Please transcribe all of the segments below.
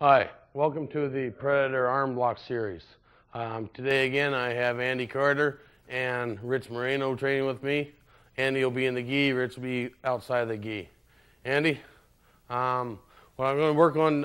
Hi, welcome to the Predator Arm Lock Series. Um, today again I have Andy Carter and Rich Moreno training with me. Andy will be in the gi, Rich will be outside the gi. Andy, um, what I'm going to work on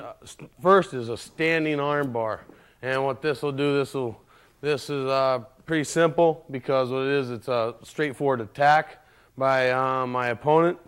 first is a standing arm bar. And what this will do, this will, this is uh, pretty simple because what it is, it's a straightforward attack by uh, my opponent.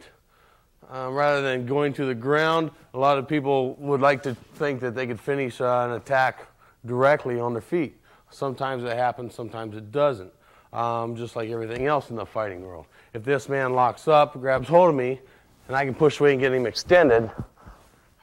Uh, rather than going to the ground, a lot of people would like to think that they could finish uh, an attack directly on their feet. Sometimes it happens, sometimes it doesn't, um, just like everything else in the fighting world. If this man locks up, grabs hold of me, and I can push away and get him extended,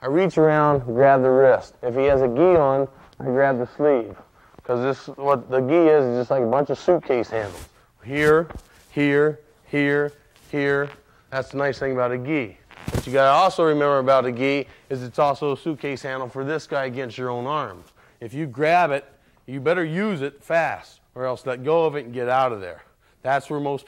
I reach around, grab the wrist. If he has a gi on, I grab the sleeve. Because this, what the gi is, is just like a bunch of suitcase handles. Here, here, here, here, that's the nice thing about a gi. What you got to also remember about a gi is it's also a suitcase handle for this guy against your own arms. If you grab it, you better use it fast or else let go of it and get out of there. That's where most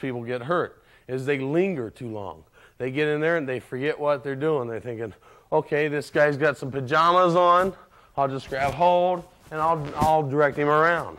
people get hurt, is they linger too long. They get in there and they forget what they're doing. They're thinking, okay, this guy's got some pajamas on. I'll just grab hold and I'll, I'll direct him around.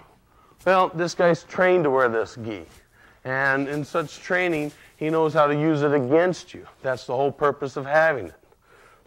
Well, this guy's trained to wear this gi. And in such training, he knows how to use it against you. That's the whole purpose of having it.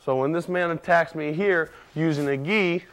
So when this man attacks me here using a gi,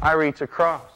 I reach across.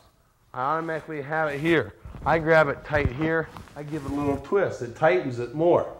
I automatically have it here. I grab it tight here. I give it a little twist. It tightens it more.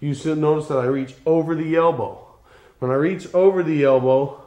You should notice that I reach over the elbow. When I reach over the elbow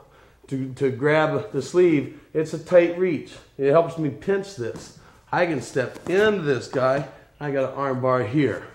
to, to grab the sleeve, it's a tight reach. It helps me pinch this. I can step into this guy. I got an arm bar here.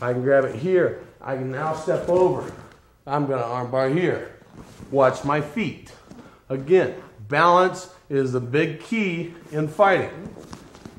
I can grab it here. I can now step over. I'm going to armbar here. Watch my feet. Again, balance is the big key in fighting.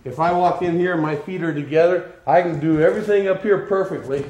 If I walk in here and my feet are together, I can do everything up here perfectly.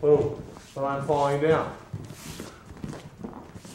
Boom. So I'm falling down.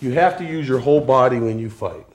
You have to use your whole body when you fight.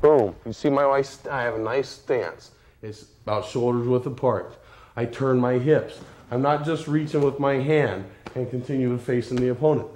Boom. You see my I have a nice stance. It's about shoulders width apart. I turn my hips. I'm not just reaching with my hand and continue facing the opponent.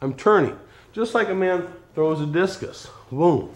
I'm turning, just like a man throws a discus. Boom.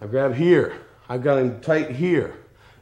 I grab here. I've got him tight here.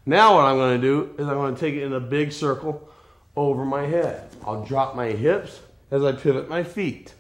Now what I'm going to do is I'm going to take it in a big circle over my head. I'll drop my hips as I pivot my feet.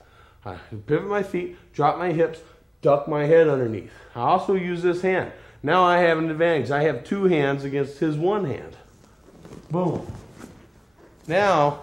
I pivot my feet, drop my hips, duck my head underneath. I also use this hand. Now I have an advantage. I have two hands against his one hand. Boom. Now,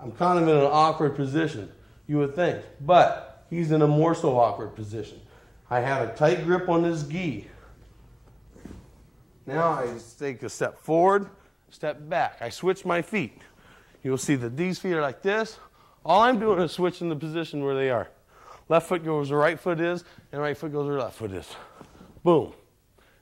I'm kind of in an awkward position, you would think. But he's in a more so awkward position. I have a tight grip on his gi. Now I take a step forward, step back. I switch my feet. You'll see that these feet are like this. All I'm doing is switching the position where they are. Left foot goes where right foot is, and right foot goes where left foot is. Boom.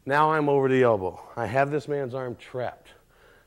Now I'm over the elbow. I have this man's arm trapped.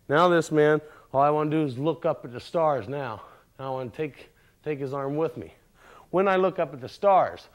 Now this man, all I want to do is look up at the stars now. I want to take, take his arm with me. When I look up at the stars,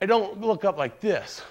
I don't look up like this.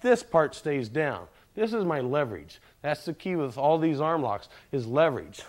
This part stays down. This is my leverage. That's the key with all these arm locks is leverage.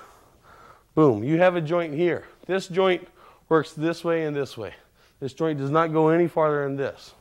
Boom, you have a joint here. This joint works this way and this way. This joint does not go any farther than this.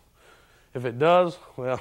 If it does, well,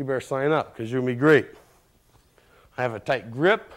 you better sign up because you'll be great. I have a tight grip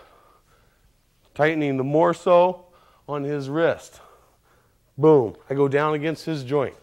tightening the more so on his wrist. Boom. I go down against his joint.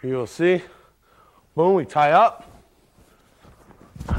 You'll see. Boom, we tie up.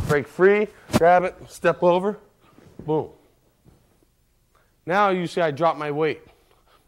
Break free, grab it, step over. Boom. Now you see I drop my weight.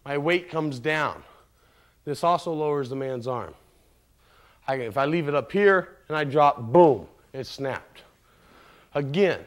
My weight comes down. This also lowers the man's arm. I, if I leave it up here and I drop, boom, it snapped. Again,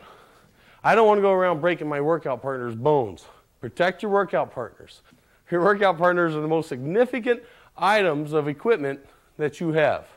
I don't want to go around breaking my workout partner's bones. Protect your workout partners. Your workout partners are the most significant items of equipment that you have.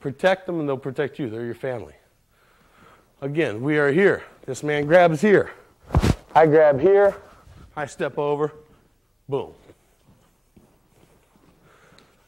Protect them and they'll protect you. They're your family. Again, we are here. This man grabs here. I grab here. I step over. Boom.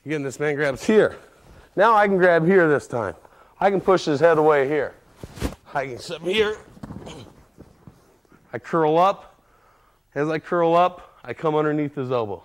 Again, this man grabs here. Now I can grab here this time. I can push his head away here. I can sit here. I curl up. As I curl up, I come underneath his elbow.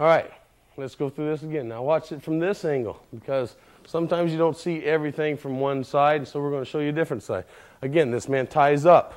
All right, let's go through this again. Now watch it from this angle because sometimes you don't see everything from one side, so we're going to show you a different side. Again, this man ties up.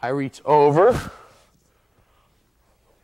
I reach over,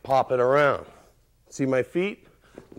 pop it around. See my feet?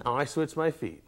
Now I switch my feet.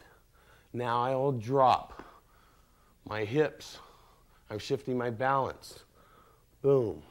Now I will drop my hips. I'm shifting my balance. Boom.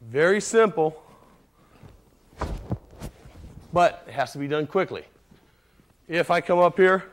Very simple, but it has to be done quickly. If I come up here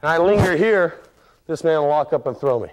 and I linger here, this man will lock up and throw me.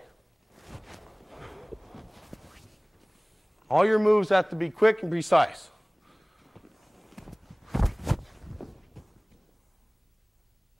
All your moves have to be quick and precise.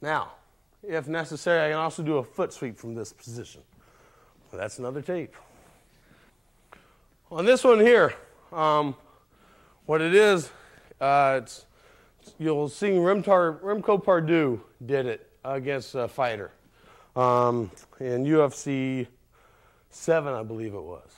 Now, if necessary, I can also do a foot sweep from this position. That's another tape. On this one here, um, what it is, uh, it's, you'll see Remtar, Remco Pardoel did it against a fighter um, in UFC 7, I believe it was.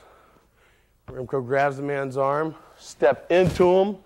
Remco grabs the man's arm, step into him,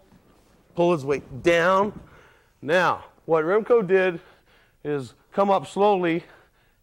pull his weight down. Now, what Remco did is come up slowly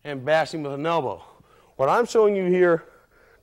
and bash him with an elbow. What I'm showing you here,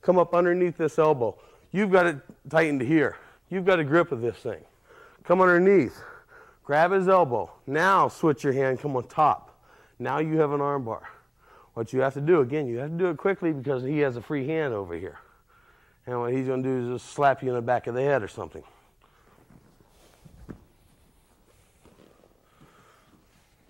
come up underneath this elbow. You've got it tightened here. You've got a grip of this thing. Come underneath, grab his elbow. Now switch your hand, come on top. Now you have an armbar. What you have to do, again, you have to do it quickly because he has a free hand over here. And what he's going to do is just slap you in the back of the head or something.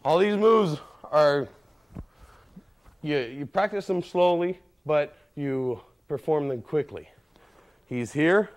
All these moves are, you, you practice them slowly, but you perform them quickly. He's here.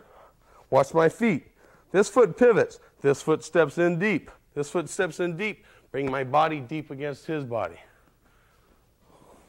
Watch my feet. This foot pivots. This foot steps in deep. This foot steps in deep. Bring my body deep against his body.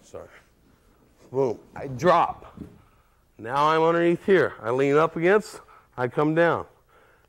Sorry. Boom. I drop. Now I'm underneath here. I lean up against, I come down.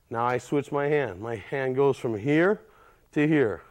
Now I switch my hand. My hand goes from here to here.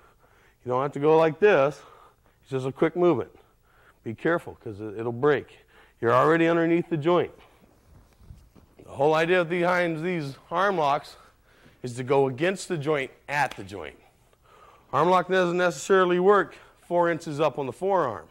You don't have to go like this. It's just a quick movement. Be careful because it'll break. You're already underneath the joint. The whole idea behind these arm locks is to go against the joint at the joint. Arm lock doesn't necessarily work four inches up on the forearm.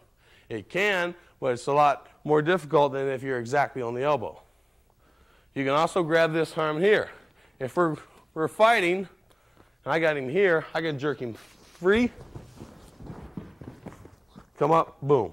It can, but it's a lot more difficult than if you're exactly on the elbow. You can also grab this arm here. If we're, we're fighting, and I got him here, I can jerk him free, come up, boom.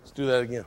Let's do that again.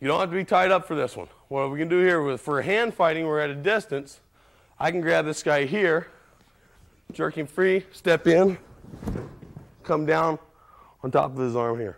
You don't have to be tied up for this one. What we can do here, with for hand fighting, we're at a distance. I can grab this guy here, jerk him free, step in, come down on top of his arm here.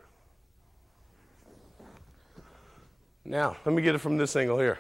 Now, let me get it from this angle here.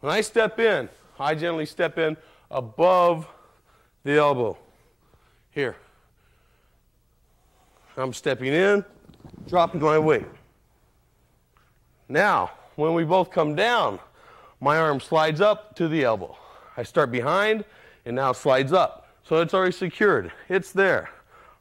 When I step in, I generally step in above the elbow. Here. I'm stepping in, dropping my weight. Now, when we both come down, my arm slides up to the elbow. I start behind and now slides up. So it's already secured. It's there.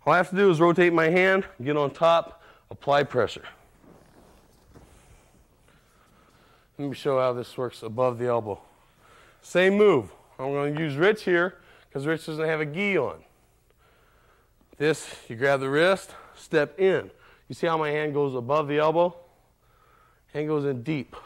All I have to do is rotate my hand, get on top, apply pressure. Let me show how this works above the elbow. Same move. I'm going to use Rich here because Rich doesn't have a gi on. This, you grab the wrist, step in. You see how my hand goes above the elbow? Hand goes in deep.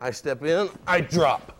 I step in, I drop.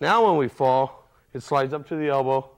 Now when we fall, it slides up to the elbow,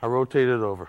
I rotate it over.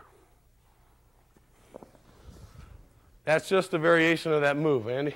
That's just a variation of that move, Andy.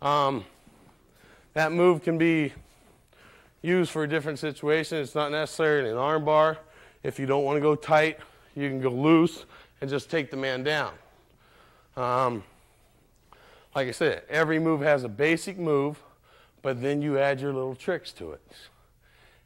Um, that move can be used for a different situation. It's not necessarily an arm bar. If you don't want to go tight, you can go loose and just take the man down. Um, like I said, every move has a basic move, but then you add your little tricks to it.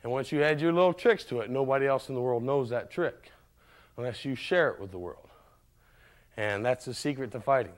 And once you add your little tricks to it, nobody else in the world knows that trick unless you share it with the world. And that's the secret to fighting.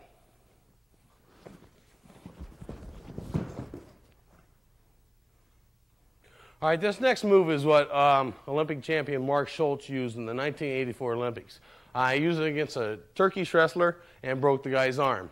All right, this next move is what um, Olympic champion Mark Schultz used in the 1984 Olympics. I uh, used it against a Turkish wrestler and broke the guy's arm.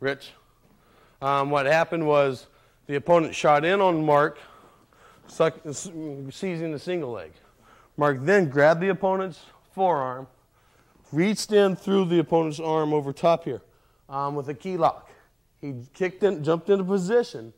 Rich? Um, what happened was the opponent shot in on Mark, suck, seizing the single leg. Mark then grabbed the opponent's forearm, reached in through the opponent's arm over top here um, with a key lock. He kicked in, jumped into position,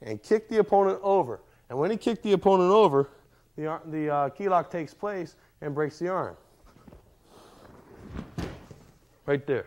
and kicked the opponent over. And when he kicked the opponent over, the, the uh, key lock takes place and breaks the arm. Right there.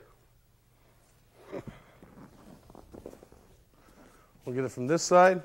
We'll get it from this side.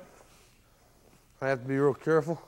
I have to be real careful.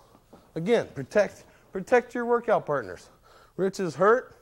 Again, protect protect your workout partners. Rich is hurt.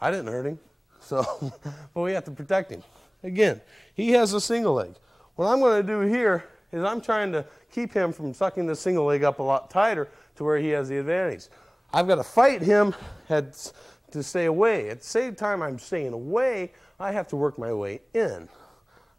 I didn't hurt him. So, but we have to protect him. Again, he has a single leg. What I'm going to do here is I'm trying to keep him from sucking the single leg up a lot tighter to where he has the advantage. I've got to fight him at, to stay away. At the same time I'm staying away, I have to work my way in.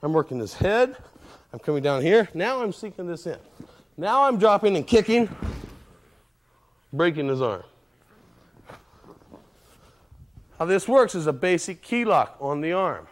I'm working his head. I'm coming down here. Now I'm sinking this in. Now I'm dropping and kicking, breaking his arm. How this works is a basic key lock on the arm.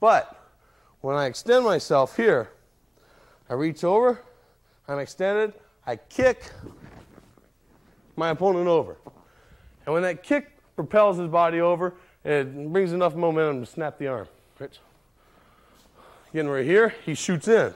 But when I extend myself here, I reach over, I'm extended, I kick my opponent over. And when that kick propels his body over, it brings enough momentum to snap the arm. Rich. Getting right here, he shoots in.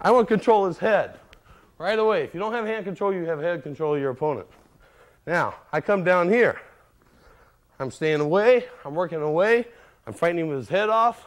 I want to control his head right away. If you don't have hand control, you have head control of your opponent. Now, I come down here. I'm staying away. I'm working away. I'm fighting with his head off.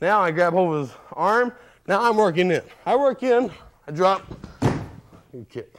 Now I grab hold of his arm. Now I'm working in. I work in. I drop. And kick.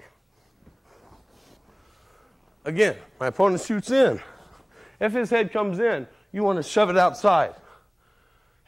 Again, my opponent shoots in. If his head comes in, you want to shove it outside.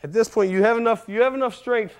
At this point, you have enough, you have enough strength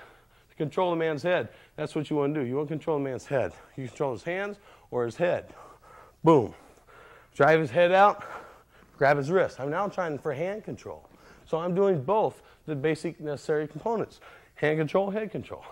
to control the man's head. That's what you want to do. You want to control the man's head. You control his hands or his head. Boom. Drive his head out, grab his wrist. I'm now trying for hand control. So I'm doing both the basic necessary components. Hand control, head control.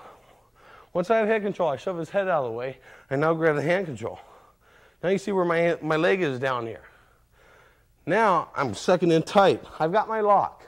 Once I have head control, I shove his head out of the way. I now grab the hand control. Now you see where my, my leg is down here. Now I'm sucking in tight. I've got my lock.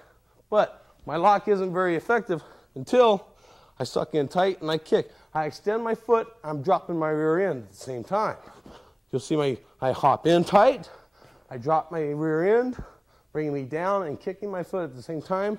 But my lock isn't very effective until I suck in tight and I kick. I extend my foot, I'm dropping my rear end at the same time. You'll see my, I hop in tight, I drop my rear end, bringing me down and kicking my foot at the same time.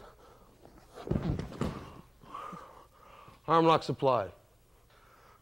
Arm lock supplied.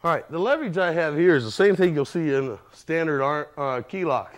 All right, the leverage I have here is the same thing you'll see in a standard arm, uh, key lock.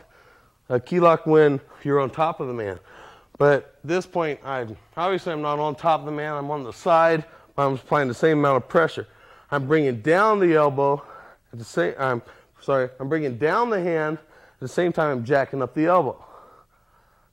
A key lock when you're on top of the man. But at this point, I obviously I'm not on top of the man, I'm on the side. I'm applying the same amount of pressure. I'm bringing down the elbow at the same. I'm sorry. I'm bringing down the hand at the same time. I'm jacking up the elbow.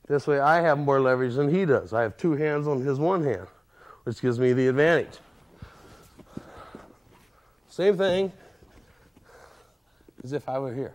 This way, I have more leverage than he does. I have two hands on his one hand, which gives me the advantage. Same thing as if I were here.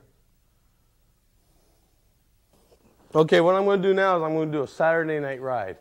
Okay, what I'm going to do now is I'm going to do a Saturday night ride.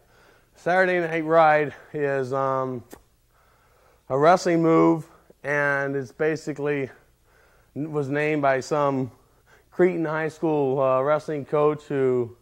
Saturday night ride is um, a wrestling move, and it's basically was named by some Cretin High School uh, wrestling coach who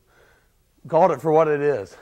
called it for what it is.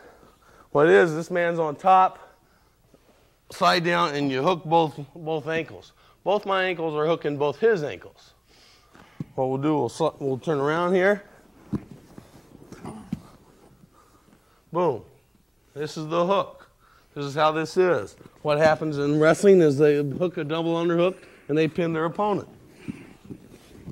What it is, this man's on top, slide down, and you hook both both ankles. Both my ankles are hooking both his ankles. What we'll do, we'll, we'll turn around here. Boom. This is the hook. This is how this is. What happens in wrestling is they hook a double underhook and they pin their opponent.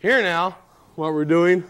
Here now, what we're doing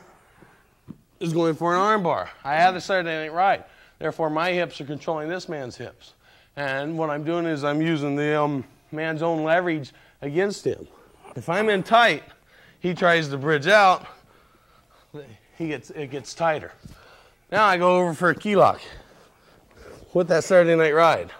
is going for an armbar. I have the that night ride. Therefore, my hips are controlling this man's hips. And what I'm doing is I'm using the um, man's own leverage against him. If I'm in tight, he tries to bridge out, he gets, it gets tighter. Now I go over for a key lock with that Saturday night ride.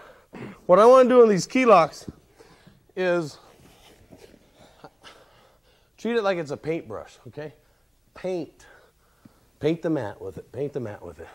What I want to do in these key locks is treat it like it's a paintbrush, okay? Paint. Paint the mat with it. Paint the mat with it.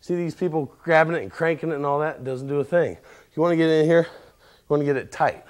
See these people grabbing it and cranking it and all that? It doesn't do a thing. You want to get in here, you want to get it tight.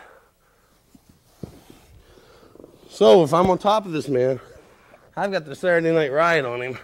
So if I'm on top of this man, I've got the Saturday night ride on him.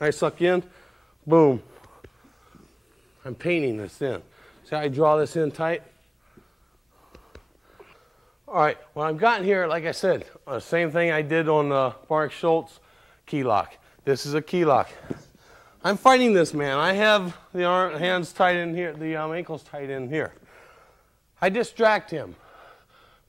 I suck in, boom. I'm painting this in. See how I draw this in tight? All right, when I've gotten here, like I said, uh, same thing I did on the Mark Schultz key lock. This is a key lock. I'm fighting this man. I have the arm, hands tied in here, the um, ankles tied in here. I distract him,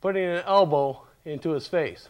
putting an elbow into his face.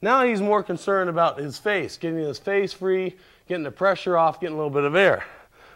Now he's more concerned about his face, getting his face free, getting the pressure off, getting a little bit of air.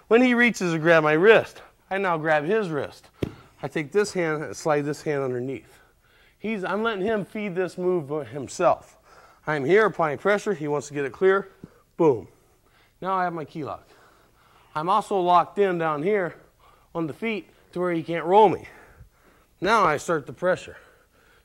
When he reaches to grab my wrist, I now grab his wrist. I take this hand and slide this hand underneath. He's, I'm letting him feed this move himself. I'm here applying pressure. He wants to get it clear. Boom. Now I have my key lock. I'm also locked in down here on the feet to where he can't roll me. Now I start the pressure.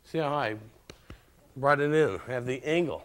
See how I brought it in? I have the angle.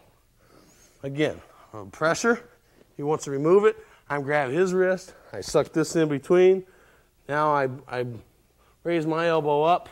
Again, uh, pressure. He wants to remove it. I'm grab his wrist. I suck this in between. Now I, I raise my elbow up,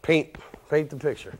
paint, paint the picture.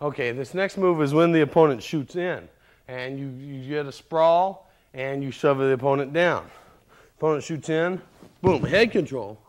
Okay, this next move is when the opponent shoots in. And you, you get a sprawl and you shove the opponent down. Opponent shoots in, boom, head control.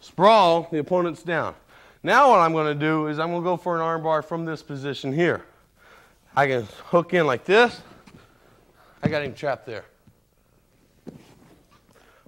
Sprawl, the opponent's down. Now what I'm going to do is I'm going to go for an armbar from this position here. I can hook in like this. I got him trapped there.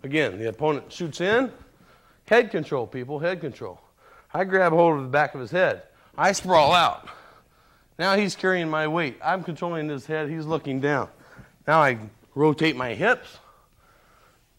Again, the opponent shoots in. Head control, people, head control. I grab hold of the back of his head. I sprawl out. Now he's carrying my weight. I'm controlling his head. He's looking down. Now I rotate my hips,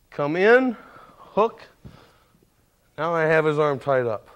come in, hook. Now I have his arm tied up.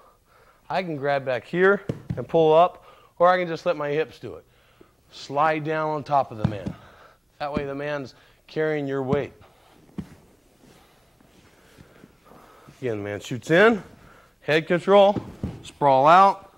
I can grab back here and pull up, or I can just let my hips do it. Slide down on top of the man. That way the man's carrying your weight. Again, the man shoots in, head control, sprawl out.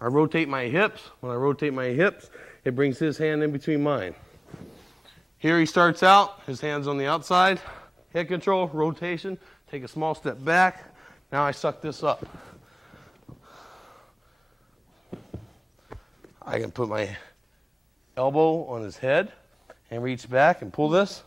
I rotate my hips. When I rotate my hips, it brings his hand in between mine. Here he starts out, his hand's on the outside, head control, rotation, take a small step back. Now I suck this up. I can put my elbow on his head and reach back and pull this,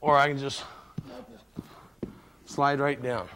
or I can just slide right down.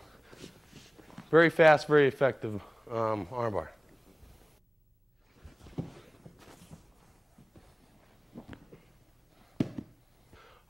Very fast, very effective um, armbar.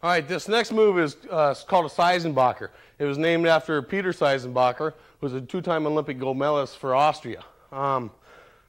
All right, this next move is uh, called a Seisenbacher. It was named after Peter Seisenbacher, who was a two-time Olympic gold medalist for Austria. Um,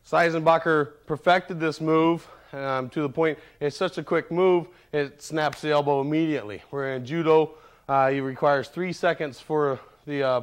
Seisenbacher perfected this move um, to the point it's such a quick move, it snaps the elbow immediately. Where in judo, uh, it requires three seconds for the uh,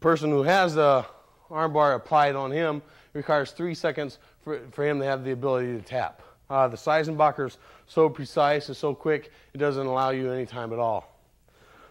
person who has the armbar applied on him. It requires three seconds for, for him to have the ability to tap. Uh, the Seisenbacher's so precise, and so quick, it doesn't allow you any time at all.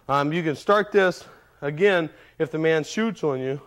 Um, you can start this again if the man shoots on you.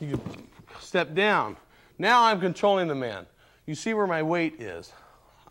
You can step down. Now I'm controlling the man. You see where my weight is.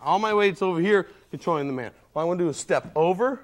All my weight's over here, controlling the man. What I want to do is step over,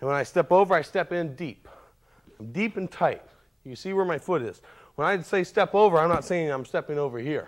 and when I step over, I step in deep. I'm deep and tight. You see where my foot is. When I say step over, I'm not saying I'm stepping over here.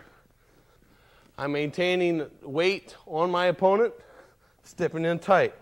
I'm maintaining weight on my opponent, stepping in tight.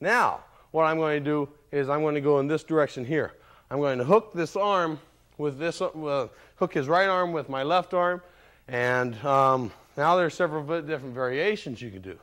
Now, what I'm going to do is I'm going to go in this direction here. I'm going to hook this arm with this, uh, hook his right arm with my left arm, and um, now there's several different variations you can do.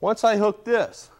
Once I hook this,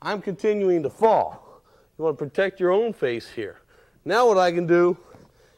I'm continuing to fall. You want to protect your own face here. Now what I can do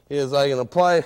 is I can apply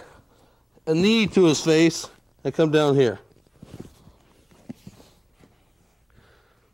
a knee to his face and come down here.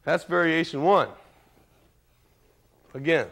That's variation one. Again,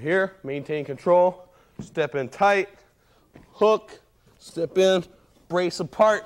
here, maintain control, step in tight, hook, step in, brace apart,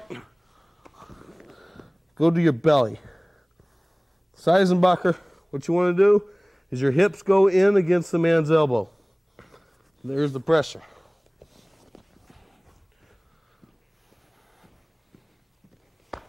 go to your belly. Seisenbacher, what you want to do is your hips go in against the man's elbow. There's the pressure.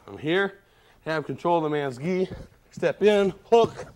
I'm here, have control of the man's gi, step in, hook,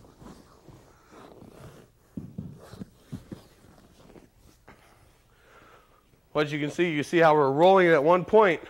What you can see, you see how we're rolling at one point,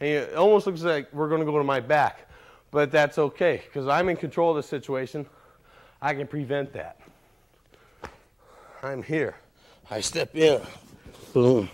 and it almost looks like we're going to go to my back. But that's okay, because I'm in control of the situation. I can prevent that. I'm here. I step in. Boom.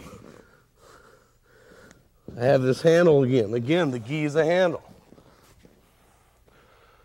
I have this handle again. Again, the gi is a handle.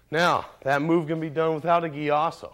Now, that move can be done without a gi also.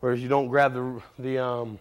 Whereas you don't grab the, the, um,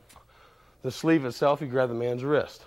the sleeve itself, you grab the man's wrist.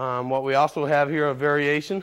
Um, what we also have here, a variation.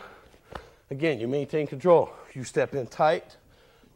Again, you maintain control. You step in tight,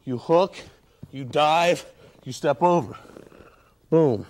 you hook, you dive, you step over. Boom.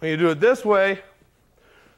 When you do it this way,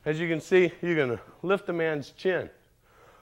as you can see, you're going to lift the man's chin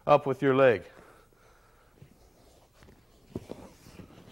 up with your leg.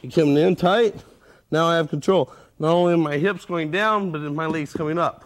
You coming in tight. Now I have control. Not only my hips going down, but in my legs coming up.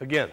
Again,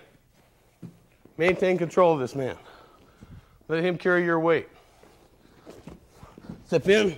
maintain control of this man. Let him carry your weight. Step in.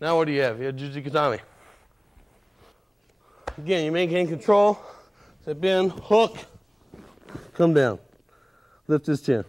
Now what do you have? You have Juji Gatame. Again, you maintain control. Step in, hook, come down. Lift his chin.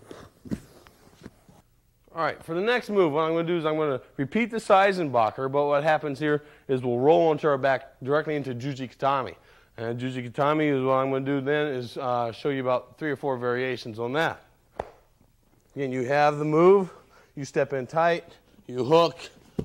All right, for the next move, what I'm going to do is I'm going to repeat the Seisenbacher, but what happens here is we'll roll onto our back directly into Juji Gatame. And Juji Gatame is what I'm going to do then is uh, show you about three or four variations on that. Again, you have the move, you step in tight, you hook,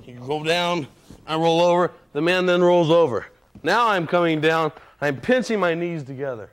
you go down, I roll over, the man then rolls over. Now I'm coming down, I'm pinching my knees together.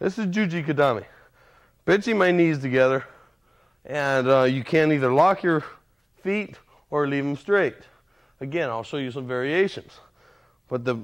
This is Juji Gatame. Pinching my knees together, and uh, you can either lock your feet or leave them straight. Again, I'll show you some variations. But the,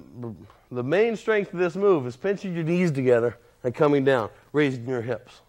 the main strength of this move is pinching your knees together and coming down, raising your hips.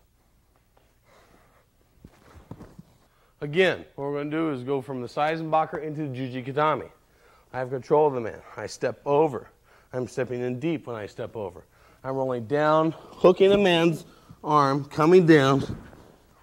Again, what we're going to do is go from the Seisenbacher into the Juji Gatame. I have control of the man. I step over. I'm stepping in deep when I step over. I'm rolling down, hooking a man's arm, coming down,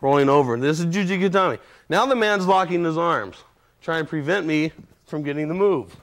rolling over. This is Juji Gatame. Now the man's locking his arms, trying to prevent me from getting the move.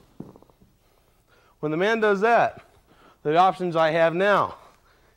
When the man does that, the options I have now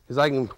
is I can,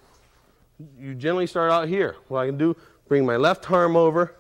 you generally start out here. What I can do, bring my left arm over,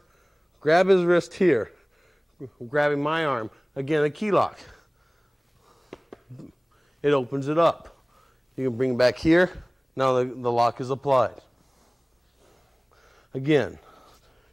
grab his wrist here, grabbing my arm. Again, a key lock. It opens it up. You can bring it back here. Now the, the lock is applied. Again,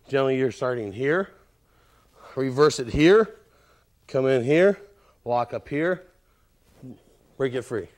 generally you're starting here, reverse it here, come in here, lock up here, break it free.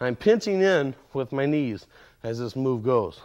I'm pinching in with my knees as this move goes.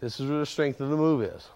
This is where the strength of the move is.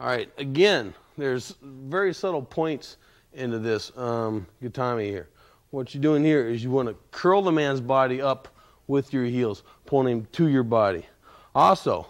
All right, again, there's very subtle points into this um, gatame here. What you're doing here is you want to curl the man's body up with your heels, pulling him to your body. Also,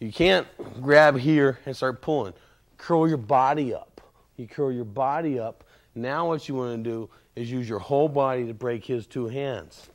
you can't grab here and start pulling. Curl your body up. You curl your body up. Now what you want to do is use your whole body to break his two hands.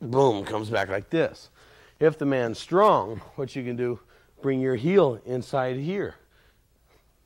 Boom, comes back like this. If the man's strong, what you can do, bring your heel inside here.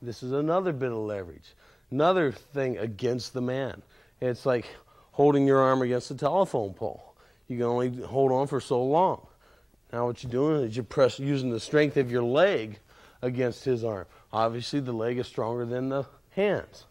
This is another bit of leverage. Another thing against the man. It's like holding your arm against a telephone pole. You can only hold on for so long. Now what you're doing is you're press using the strength of your leg against his arm. Obviously the leg is stronger than the hands.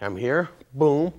I'm here, boom.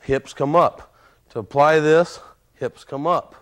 Hips come up. To apply this, hips come up.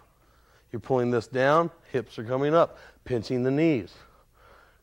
You're pulling this down, hips are coming up, pinching the knees,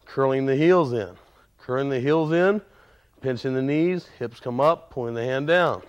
curling the heels in. Curling the heels in, pinching the knees, hips come up, pulling the hand down.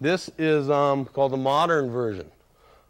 This is um, called the modern version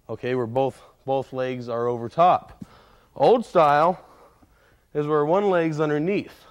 okay, where both, both legs are over top. Old style is where one leg's underneath.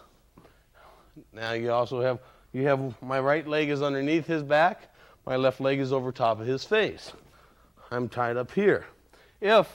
Now you also have, you have my right leg is underneath his back, my left leg is over top of his face. I'm tied up here. If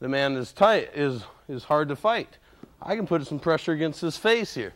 the man is tight, is, is hard to fight, I can put some pressure against his face here.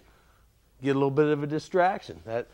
Get a little bit of a distraction. That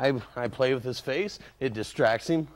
I, I play with his face, it distracts him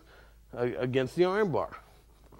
uh, against the armbar.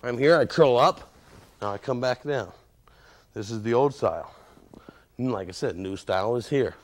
I'm here, I curl up, now I come back down. This is the old style. And like I said, new style is here.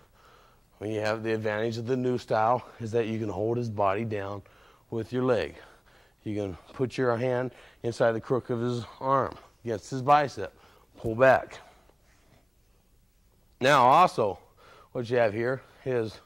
When you have the advantage of the new style is that you can hold his body down with your leg. You can put your hand inside the crook of his arm against his bicep, pull back. Now, also, what you have here is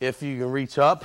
if you can reach up,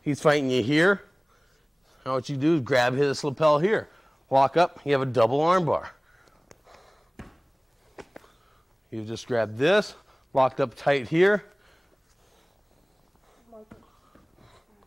he's fighting you here. Now, what you do is grab his lapel here, walk up, you have a double arm bar. You just grab this, locked up tight here.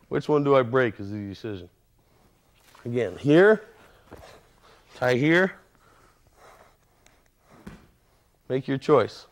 Which one do I break is the decision. Again, here, tie here. Make your choice.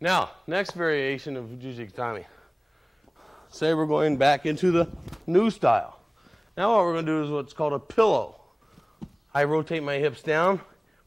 Now, next variation of Juji Gatame. Say we're going back into the new style. Now what we're going to do is what's called a pillow. I rotate my hips down.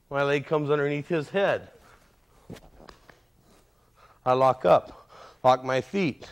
My leg comes underneath his head. I lock up, lock my feet.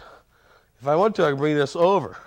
If I want to, I can bring this over.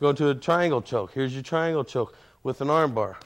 Go to a triangle choke. Here's your triangle choke with an arm bar.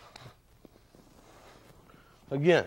Again,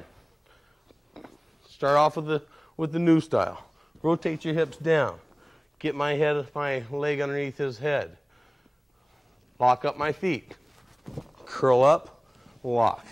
start off with the, with the new style. Rotate your hips down. Get my head, my leg underneath his head. Lock up my feet. Curl up, lock.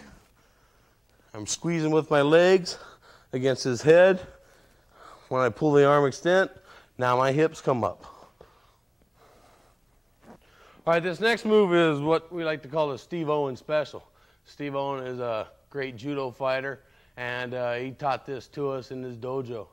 I'm squeezing with my legs against his head. When I pull the arm extent, now my hips come up. All right, this next move is what we like to call the Steve Owen special. Steve Owen is a great judo fighter, and uh, he taught this to us in his dojo.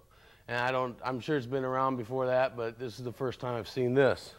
And I don't, I'm sure it's been around before that, but this is the first time I've seen this.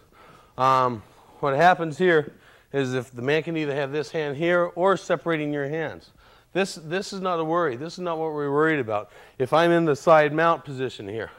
Um, what happens here is if the man can either have this hand here or separating your hands. This, this is not a worry. This is not what we're worried about. If I'm in the side mount position here,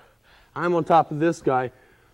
I'm on top of this guy.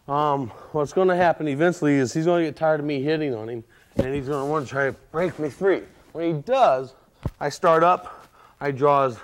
Um, what's going to happen eventually is he's going to get tired of me hitting on him, and he's going to want to try to break me free. When he does, I start up, I draw his,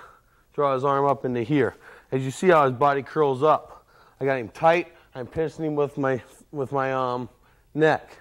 draw his arm up into here. As you see how his body curls up, I got him tight. I'm pinching him with my with my um, neck.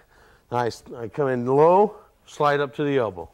I, I come in low, slide up to the elbow.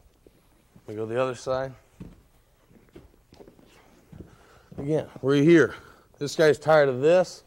I go the other side. Again, we're here. This guy's tired of this.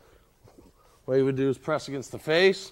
What he would do is press against the face.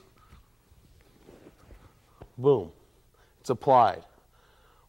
Boom. It's applied.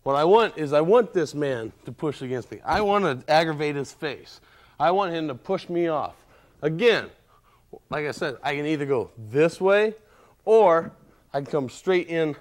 What I want is I want this man to push against me. I want to aggravate his face. I want him to push me off. Again, like I said, I can either go this way or I can come straight in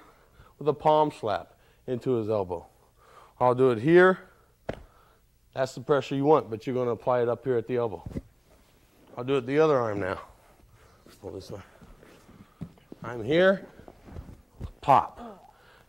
with a palm slap into his elbow. I'll do it here. That's the pressure you want, but you're going to apply it up here at the elbow. I'll do it the other arm now. Pull this way. I'm here. Pop.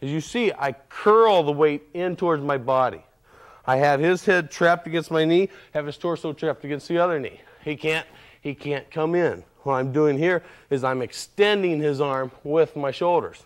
As you see, I curl the weight in towards my body. I have his head trapped against my knee, have his torso trapped against the other knee. He can't, he can't come in. What I'm doing here is I'm extending his arm with my shoulders.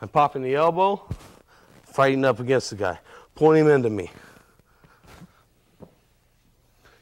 I'm popping the elbow, fighting up against the guy, pulling him into me.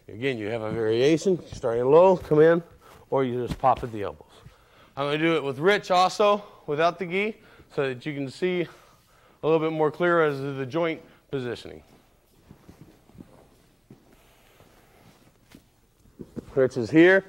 Again, you have a variation, starting low, come in, or you just pop at the elbows. I'm going to do it with Rich also, without the gi, so that you can see a little bit more clear as to the joint positioning. Rich is here.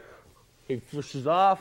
He pushes off.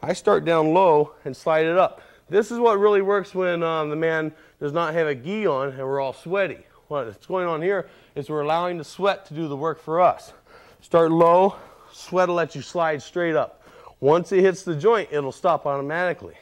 I start down low and slide it up. This is what really works when um, the man does not have a gi on and we're all sweaty. What's going on here is we're allowing the sweat to do the work for us. Start low, sweat will let you slide straight up. Once it hits the joint, it'll stop automatically.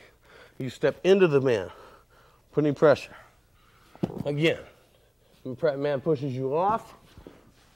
You step into the man, putting pressure. Again, the man pushes you off,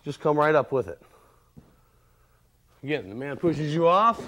just come right up with it. Again, the man pushes you off,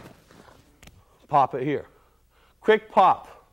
pop it here. Quick pop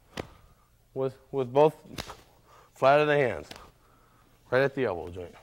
with, with both flat of the hands, right at the elbow joint.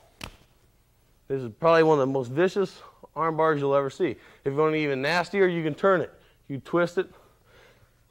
This is probably one of the most vicious arm bars you'll ever see. If you want to even nastier, you can turn it. You twist it,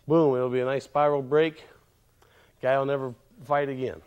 boom, it'll be a nice spiral break. Guy will never fight again.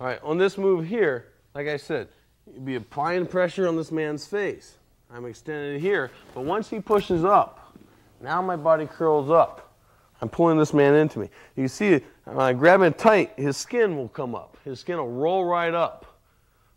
All right, on this move here, like I said, you'll be applying pressure on this man's face. I'm extended here, but once he pushes up, now my body curls up. I'm pulling this man into me. You see, when I grab him tight, his skin will come up. His skin will roll right up.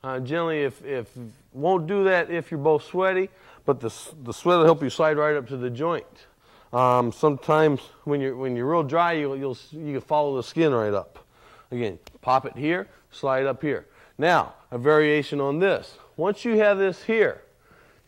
Uh, generally, if, if won't do that if you're both sweaty, but the, the sweat will help you slide right up to the joint. Um, sometimes when you're, when you're real dry, you'll, you'll, you can follow the skin right up. Again, pop it here, slide up here. Now, a variation on this. Once you have this here,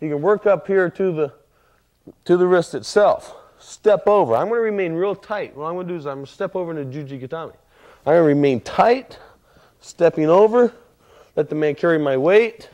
you can work up here to the, to the wrist itself. Step over. I'm going to remain real tight. What I'm going to do is I'm going to step over into Juji Gatame. I'm going to remain tight, stepping over, let the man carry my weight,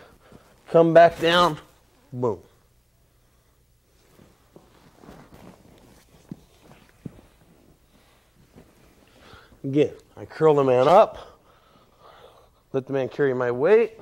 come back down, boom. Again, I curl the man up, let the man carry my weight,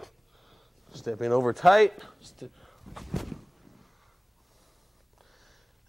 stepping over tight.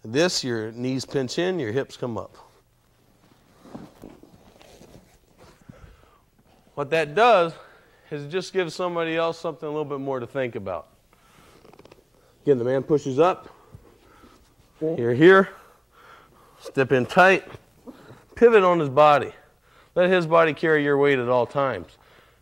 This, your knees pinch in, your hips come up. What that does is just give somebody else something a little bit more to think about. Again, the man pushes up. You're here. Step in tight. Pivot on his body. Let his body carry your weight at all times.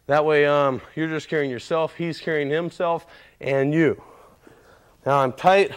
That way, um, you're just carrying yourself, he's carrying himself, and you. Now I'm tight.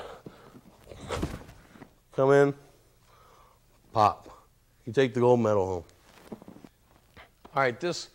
Come in. Pop. You take the gold medal home. All right, this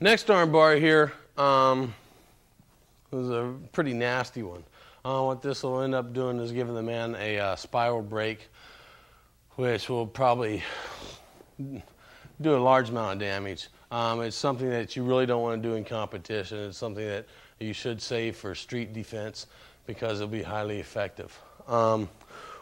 next arm bar here um, is a pretty nasty one. Uh, what this will end up doing is giving the man a uh, spiral break, which will probably do a large amount of damage. Um, it's something that you really don't want to do in competition. It's something that you should save for street defense because it'll be highly effective. Um,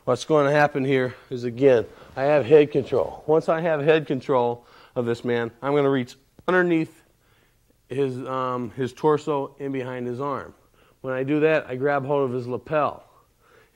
what's going to happen here is again, I have head control. Once I have head control of this man, I'm going to reach underneath his, um, his torso and behind his arm. When I do that, I grab hold of his lapel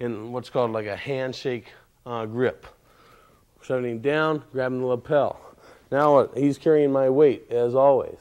in what's called like a handshake uh, grip. Him down, grabbing the lapel. Now? He's carrying my weight, as always.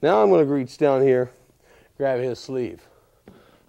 Now I'm going to reach down here, grab his sleeve.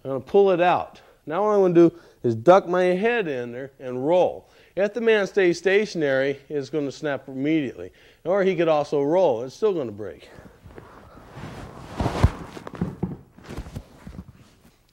I'm going to pull it out. Now what I'm going to do is duck my head in there and roll. If the man stays stationary, it's going to snap immediately. Or he could also roll. It's still going to break.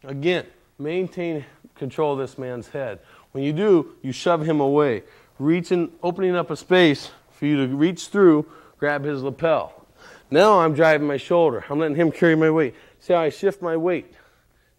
Again, maintain control of this man's head. When you do, you shove him away, reaching, opening up a space for you to reach through, grab his lapel. Now I'm driving my shoulder. I'm letting him carry my weight. See how I shift my weight?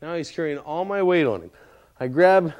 Now he's carrying all my weight on him. I grab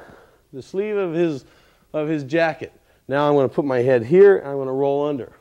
the sleeve of his, of his jacket. Now I'm going to put my head here and I'm going to roll under.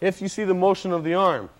If you see the motion of the arm,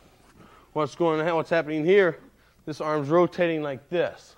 what's going on, what's happening here, this arm's rotating like this.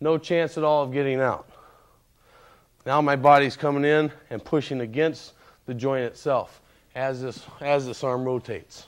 No chance at all of getting out. Now my body's coming in and pushing against the joint itself as this, as this arm rotates.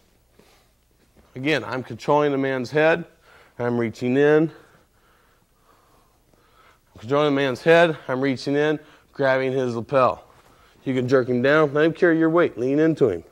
Again, I'm controlling the man's head. I'm reaching in. I'm controlling the man's head. I'm reaching in, grabbing his lapel. You can jerk him down. Let him carry your weight. Lean into him.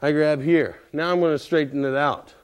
I grab here. Now I'm going to straighten it out.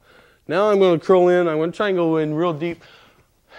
Now I'm going to curl in. I'm going to try and go in real deep.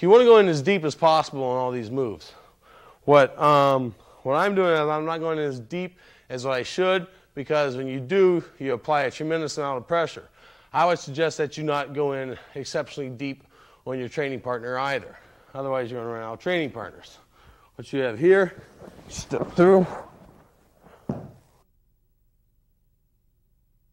You want to go in as deep as possible on all these moves. What, um, what I'm doing is I'm not going as deep as I should because when you do, you apply a tremendous amount of pressure. I would suggest that you not go in exceptionally deep on your training partner either. Otherwise, you're going to run out of training partners. What you have here, step through,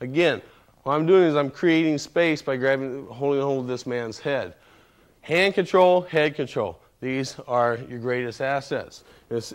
Again, what I'm doing is I'm creating space by grabbing, holding hold of this man's head. Hand control, head control. These are your greatest assets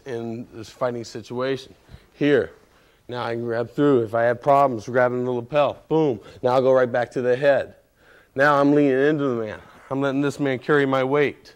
in this fighting situation. Here, now I can grab through. If I have problems grabbing the lapel, boom. Now I'll go right back to the head. Now I'm leaning into the man. I'm letting this man carry my weight.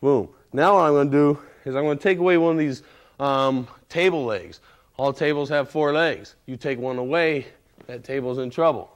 Boom. Now what I'm going to do is I'm going to take away one of these um, table legs. All tables have four legs. You take one away, that table's in trouble.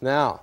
Now,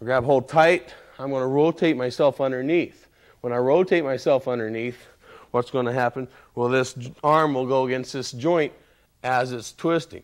I grab hold tight. I'm going to rotate myself underneath. When I rotate myself underneath, what's going to happen? Well, this arm will go against this joint as it's twisting.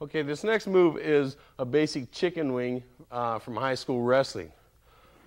Okay, this next move is a basic chicken wing uh, from high school wrestling.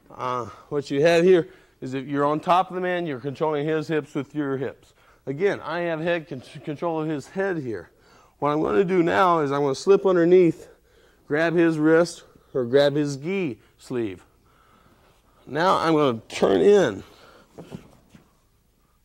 Uh, what you have here is if you're on top of the man, you're controlling his hips with your hips. Again, I have head con- control of his head here. What I'm going to do now is I'm going to slip underneath, grab his wrist, or grab his gi sleeve. Now I'm going to turn in,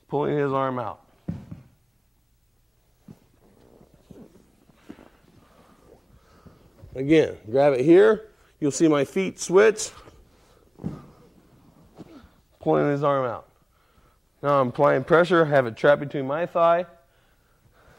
pulling his arm out. Again, grab it here. You'll see my feet switch, pulling his arm out. Now I'm applying pressure, have it trapped between my thigh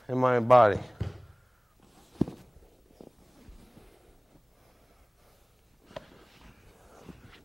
and my body.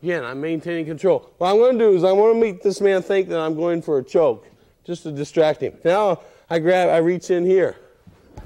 Again, I'm maintaining control. What I'm going to do is I want to make this man think that I'm going for a choke, just to distract him. Now I grab, I reach in here.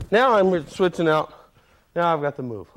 Now I'm switching out. Now I've got to move.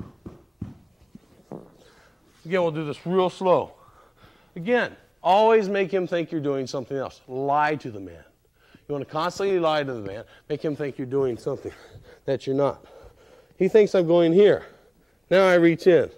Again, we'll do this real slow. Again, always make him think you're doing something else. Lie to the man. You want to constantly lie to the man, make him think you're doing something that you're not. He thinks I'm going here. Now I reach in.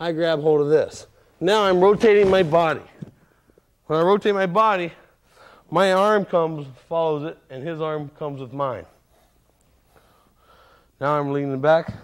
I grab hold of this. Now I'm rotating my body. When I rotate my body, my arm comes, follows it, and his arm comes with mine. Now I'm leaning back.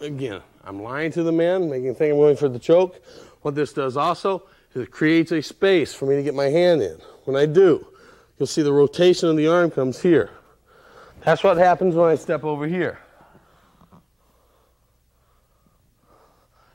Again, I'm lying to the man, making him think I'm going for the choke. What this does also it creates a space for me to get my hand in. When I do, you'll see the rotation of the arm comes here. That's what happens when I step over here.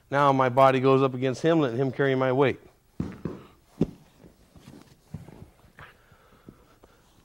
Now my body goes up against him, letting him carry my weight.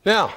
Now,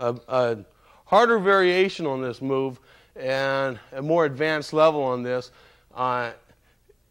a, a harder variation on this move and a more advanced level on this, uh,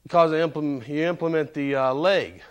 because implement, you implement the uh, leg.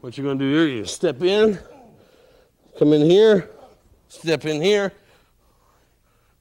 What you're going to do here, you step in, come in here, step in here,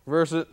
reverse it,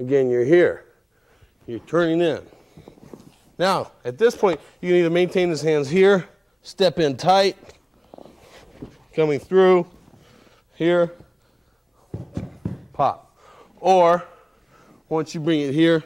Again, you're here. You're turning in. Now, at this point, you need to maintain his hands here, step in tight, coming through, here, pop. Or, once you bring it here,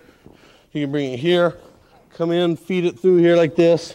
you can bring it here, come in, feed it through here like this,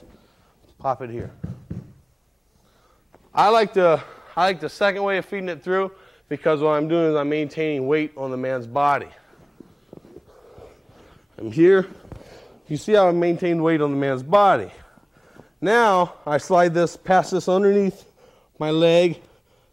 pop it here. I like the, I like the second way of feeding it through because what I'm doing is I'm maintaining weight on the man's body. I'm here. You see how I maintained weight on the man's body. Now I slide this, pass this underneath my leg,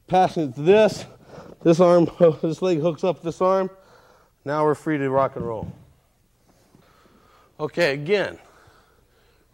passing it to this. This arm, this leg hooks up this arm. Now we're free to rock and roll. Okay, again,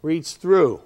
reach through,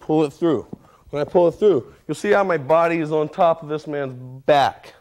pull it through. When I pull it through, you'll see how my body is on top of this man's back.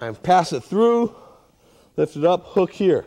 I pass it through, lift it up, hook here.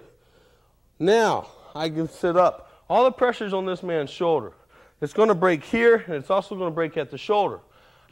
Now I can sit up. All the pressure's on this man's shoulder. It's going to break here, and it's also going to break at the shoulder.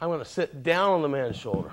I'm going to sit down on the man's shoulder.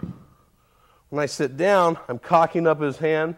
When I sit down, I'm cocking up his hand,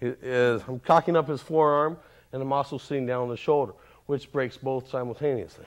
I'm cocking up his forearm, and I'm also sitting down on the shoulder, which breaks both simultaneously.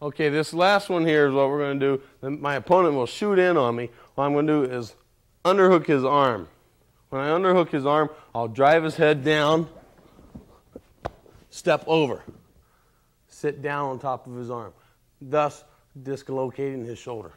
Okay, this last one here is what we're going to do. My opponent will shoot in on me. What I'm going to do is underhook his arm. When I underhook his arm, I'll drive his head down, step over, sit down on top of his arm, thus dislocating his shoulder.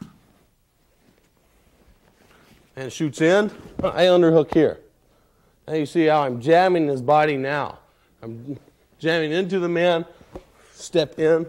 And shoots in, I underhook here. Now you see how I'm jamming his body now. I'm jamming into the man, step in,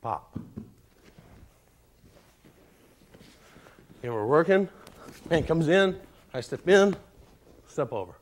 pop. And we're working. Man comes in, I step in, step over.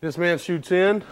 This man shoots in.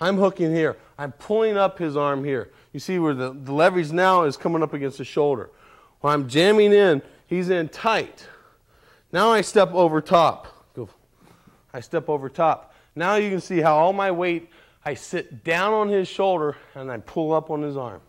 I'm hooking here. I'm pulling up his arm here. You see where the, the leverage now is coming up against the shoulder. When I'm jamming in, he's in tight. Now I step over top. Go. I step over top. Now you can see how all my weight, I sit down on his shoulder and I pull up on his arm.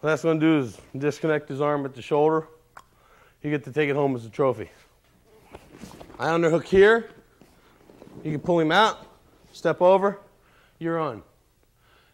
What that's going to do is disconnect his arm at the shoulder you get to take it home as a trophy. I underhook here. You can pull him out, step over, you're on.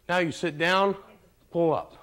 Now you sit down, pull up.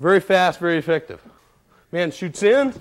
Very fast, very effective. Man shoots in,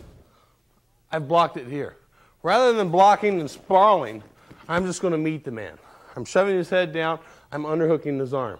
I've blocked it here. Rather than blocking and sprawling, I'm just going to meet the man. I'm shoving his head down, I'm underhooking his arm.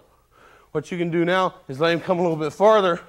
What you can do now is let him come a little bit farther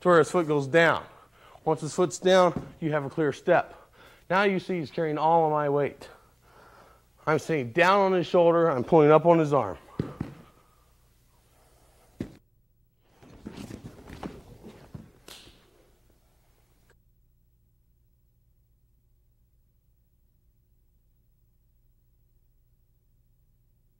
to where his foot goes down. Once his foot's down, you have a clear step. Now you see he's carrying all of my weight. I'm sitting down on his shoulder, I'm pulling up on his arm.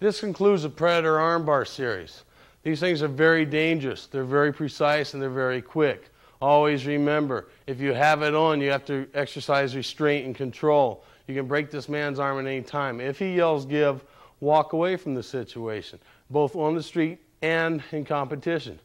This concludes the Predator armbar series. These things are very dangerous. They're very precise and they're very quick. Always remember, if you have it on, you have to exercise restraint and control. You can break this man's arm at any time. If he yells give, walk away from the situation, both on the street and in competition.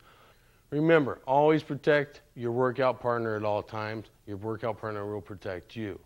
Remember, always protect your workout partner at all times. Your workout partner will protect you.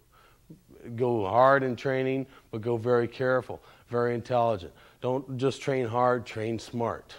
Go hard in training, but go very careful, very intelligent. Don't just train hard, train smart.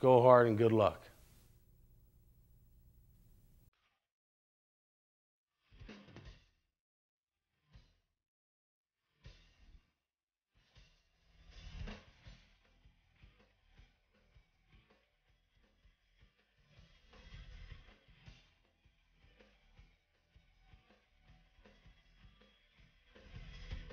Go hard and good luck.